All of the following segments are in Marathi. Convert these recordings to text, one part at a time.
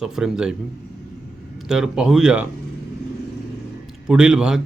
सफ्रेम जैभी तर पाहूया. पुढील भाग.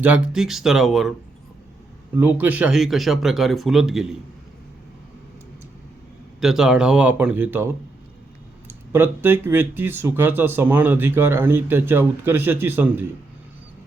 जागतिक स्तरावर लोकशाही कशा प्रकारे फुलत गेली? त्याचा आढावा आपण घेत आहोत. प्रत्येक व्यक्ती सुखाचा समान अधिकार आणि त्याच्या उत्कर्षाची संधी.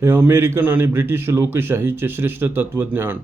हे अमेरिकन आणि ब्रिटिश लोकशाहीचे श्रेष्ठ तत्त्वज्ञान.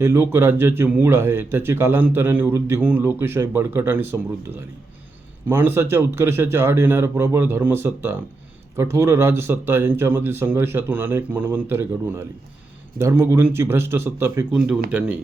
हे लोकराज्याचे मूळ आहे. त्याची कालांतराने वृद्धी होऊन लोकशाही बळकट आणि समृद्ध झाली. माणसाच्या उत्कर्षाच्या आड येणाऱ्या प्रबळ धर्मसत्ता कठोर राजसत्ता यांच्यामधील संघर्षातून अनेक मनवंतरे घडून आली. धर्मगुरूंची भ्रष्ट सत्ता फेकून देऊन त्यांनी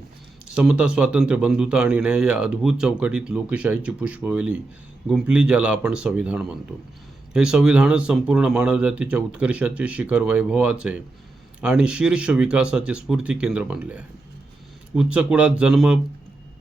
समता स्वातंत्र्य बंधुता आणि न्याय या अद्भुत चौकटीत लोकशाहीची पुष्पवेली गुंफली ज्याला आपण संविधान म्हणतो. हे संविधानच संपूर्ण मानवजातीच्या उत्कर्षाचे शिखर वैभवाचे आणि शीर्ष विकासाचे स्फूर्ती केंद्र बनले आहे. उच्च कुळात जन्म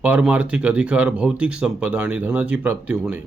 पारमार्थिक अधिकार भौतिक संपदा आणि धनाची प्राप्ती होणे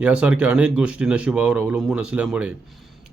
यासारख्या अनेक गोष्टी नशिबावर अवलंबून असल्यामुळे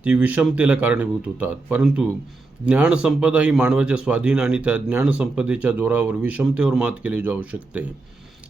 ती विषमतेला कारणीभूत होतात. परंतु ज्ञानसंपदा ही मानवाच्या स्वाधीन आणि त्या ज्ञानसंपदेच्या जोरावर विषमतेवर मात केली जाऊ शकते.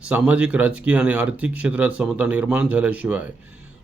सामाजिक राजकीय आणि आर्थिक क्षेत्रात समता निर्माण झाल्याशिवाय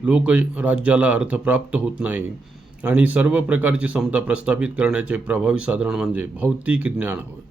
लोक राज्याला अर्थ प्राप्त होत नाही आणि सर्व प्रकारची समता प्रस्थापित करण्याचे प्रभावी साधन म्हणजे भौतिक ज्ञान होय.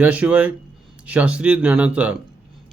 याशिवाय शास्त्रीय ज्ञानाचा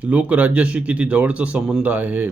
लोकराज्याशी किती जवळचा संबंध आहे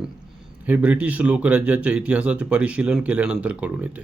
हे ब्रिटिश लोकराज्याच्या इतिहासाचे परिशीलन केल्यानंतर कळून येते.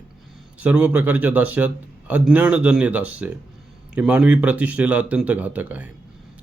सर्व प्रकारच्या दास्यात अज्ञानजन्य दास्य हे मानवी प्रतिष्ठेला अत्यंत घातक आहे.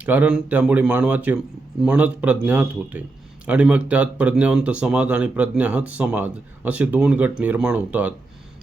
कारण त्यामुळे मानवाचे मनच प्रज्ञात होते आणि मग त्यात प्रज्ञावंत समाज आणि प्रज्ञाहत समाज असे दोन गट निर्माण होतात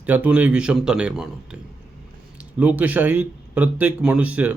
त्यातूनही विषमता निर्माण होते. लोकशाहीत प्रत्येक मनुष्य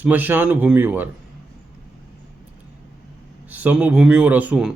स्मशानभूमीवर समभूमीवर असून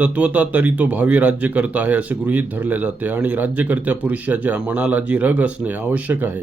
तत्वता तरी तो भावी राज्यकर्ता आहे असे गृहीत धरले जाते आणि राज्यकर्त्या पुरुषाच्या मनाला जी रग असणे आवश्यक आहे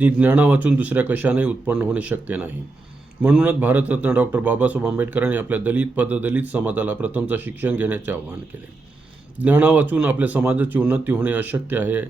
ती ज्ञाना वाचून दुसऱ्या कशाने उत्पन्न होणे शक्य नाही. म्हणूनच भारतरत्न डॉक्टर बाबासाहेब आंबेडकरांनी आपल्या दलित पददलित समाजाला प्रथमचा शिक्षण घेण्याचे आवाहन केले. ज्ञाना वाचून आपल्या समाजाची उन्नती होणे अशक्य आहे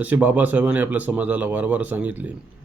असे बाबासाहेबांनी आपल्या समाजाला वारंवार सांगितले.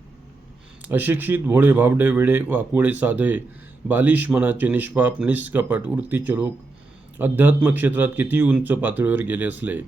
अशिक्षित भोळे भाबडे वेडे वाकुळे साधे बालिश मनाचे निष्पाप निष्कपट वृत्तीचे लोक अध्यात्म क्षेत्रात किती उंच पातळीवर गेले असले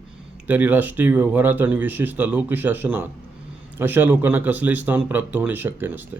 तरी राष्ट्रीय व्यवहारात आणि विशेषतः लोकशासनात अशा लोकांना कसलेही स्थान प्राप्त होणे शक्य नसते.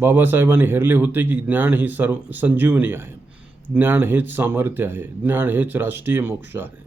बाबासाहेबांनी हेरले होते की ज्ञान ही सर्व संजीवनी आहे. ज्ञान हेच सामर्थ्य आहे. ज्ञान हेच राष्ट्रीय मोक्ष आहे.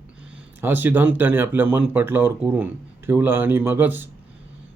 हा सिद्धांत त्याने आपल्या मन पटलावर करून ठेवला आणि मगच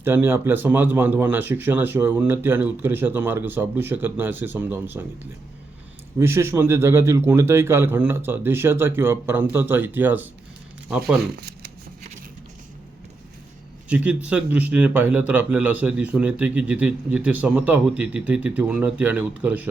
त्यांनी आपल्या समाज बांधवांना शिक्षणाशिवाय उन्नती आणि उत्कर्षाचा मार्ग सापडू शकत नाही असे समजावून सांगितले. विशेष म्हणजे जगातील कोणत्याही कालखंडाचा देशाचा किंवा प्रांताचा इतिहास आपण चिकित्सक दृष्टीने पाहिलं तर आपल्याला असं दिसून येते की जिथे जिथे समता होती तिथे तिथे उन्नती आणि उत्कर्ष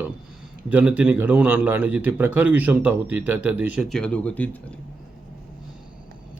जनतेने घडवून आणला आणि जिथे प्रखर विषमता होती त्या त्या देशाची अधोगती झाली.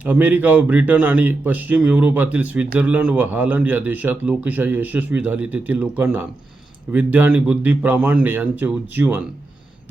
अमेरिका व ब्रिटन आणि पश्चिम युरोपातील स्वित्झर्लंड व हालंड या देशात लोकशाही यशस्वी झाली तेथील लोकांना विद्या आणि बुद्धी प्रामाण्य यांचे उज्जीवन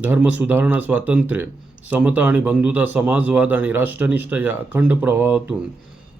धर्म सुधारणा स्वातंत्र्य समता आणि बंधुता समाजवाद आणि राष्ट्रनिष्ठ या अखंड प्रवाहातून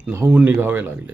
न्हावून निघावे लागले.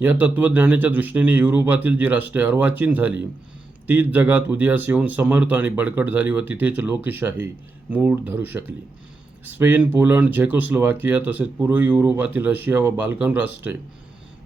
या तत्त्वज्ञानाच्या दृष्टीने युरोपातील जी राष्ट्रे अर्वाचीन झाली तीच जगात उदयास येऊन समर्थ आणि बळकट झाली व तिथेच लोकशाही मूळ धरू शकली. स्पेन पोलंड झेकोस्लोवाकिया तसेच पूर्व युरोपातील रशिया व बाल्कन राष्ट्रे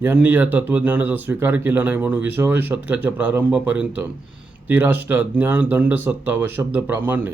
यांनी या तत्त्वज्ञानाचा स्वीकार केला नाही म्हणून विसाव्या शतकाच्या प्रारंभापर्यंत ती राष्ट्र अज्ञान दंड सत्ता व शब्द प्रामाण्य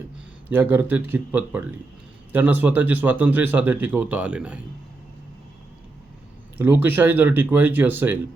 या गर्तेत खितपत पडली. त्यांना स्वतःचे स्वातंत्र्य साधे टिकवता आले नाही. लोकशाही जर टिकवायची असेल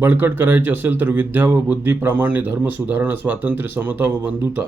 बळकट करायची असेल तर विद्या व बुद्धी प्रामाण्य धर्म सुधारणा स्वातंत्र्य समता व बंधुता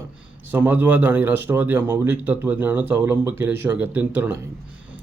समाजवाद आणि राष्ट्रवाद या मौलिक तत्त्वज्ञानाचा अवलंब केल्याशिवाय गत्यंतर नाही.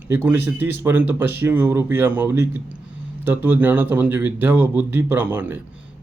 एकोणीसशे तीसपर्यंत पश्चिम युरोपीय मौलिक तत्त्वज्ञानाचा म्हणजे विद्या व बुद्धी प्रामाण्य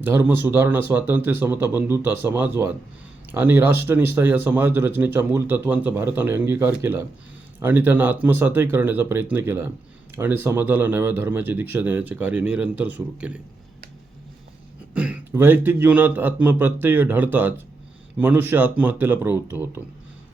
धर्म सुधारणा स्वातंत्र्य समता बंधुता समाजवाद आणि राष्ट्रनिष्ठा या समाज रचनेच्या मूल तत्वांचा भारताने अंगीकार केला आणि त्यांना आत्मसातही करण्याचा प्रयत्न केला आणि समाजाला नव्या धर्माची दीक्षा देण्याचे कार्य निरंतर सुरू केले. वैयक्तिक जीवनात आत्मप्रत्यय ढळताच मनुष्य आत्महत्येला प्रवृत्त होतो.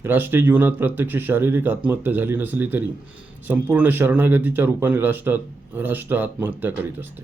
राष्ट्रीय जीवनात प्रत्यक्ष शारीरिक आत्महत्या झाली नसली तरी संपूर्ण शरणागतीच्या रूपाने राष्ट्रात राष्ट्र आत्महत्या करीत असते.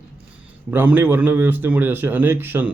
ब्राह्मणी वर्णव्यवस्थेमुळे असे अनेक क्षण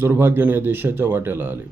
दुर्भाग्याने या देशाच्या वाट्याला आले.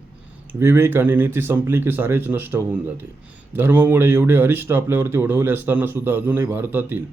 विवेक आणि नीती संपली की सारेच नष्ट होऊन जाते. धर्मामुळे एवढे अरिष्ट आपल्यावरती ओढवले असताना सुद्धा अजूनही भारतातील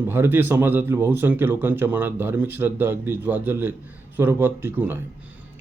भारतीय समाजातील बहुसंख्य लोकांच्या मनात धार्मिक श्रद्धा अगदी ज्वाजल्य स्वरूपात टिकून आहे.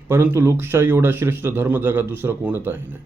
परंतु लोकशाही एवढा श्रेष्ठ धर्म जगात दुसरा कोणताही नाही.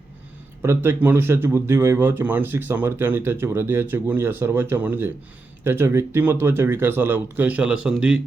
प्रत्येक मनुष्याची बुद्धिवैभवाचे मानसिक सामर्थ्य आणि त्याचे हृदयाचे गुण या सर्वाच्या म्हणजे त्याच्या व्यक्तिमत्वाच्या विकासाला उत्कर्षाला संधी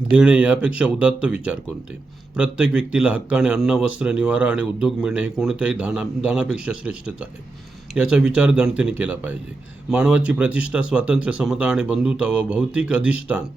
देणे यापेक्षा उदात्त विचार कोणते? प्रत्येक व्यक्तीला हक्काने अन्न वस्त्र निवारा आणि उद्योग मिळणे हे कोणत्याही दाना दानापेक्षा श्रेष्ठच आहे. याचा विचार दणतेने केला पाहिजे. मानवाची प्रतिष्ठा स्वातंत्र्य समता आणि बंधुता व भौतिक अधिष्ठान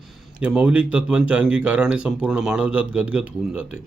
या मौलिक तत्वांच्या अंगीकाराने संपूर्ण मानवजात गदगद होऊन जाते.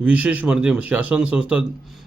विशेष म्हणजे शासन संस्था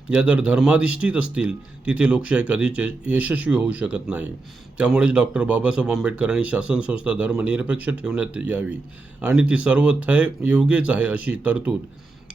या जर धर्माधिष्ठित असतील तिथे लोकशाही कधीच यशस्वी होऊ शकत नाही. त्यामुळेच डॉक्टर बाबासाहेब आंबेडकरांनी शासन संस्था धर्मनिरपेक्ष ठेवण्यात यावी आणि ती सर्व थय योग्यच आहे अशी तरतूद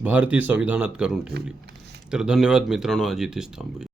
भारतीय संविधानात करून ठेवली. तर धन्यवाद मित्रांनो आज इथेच थांबूया.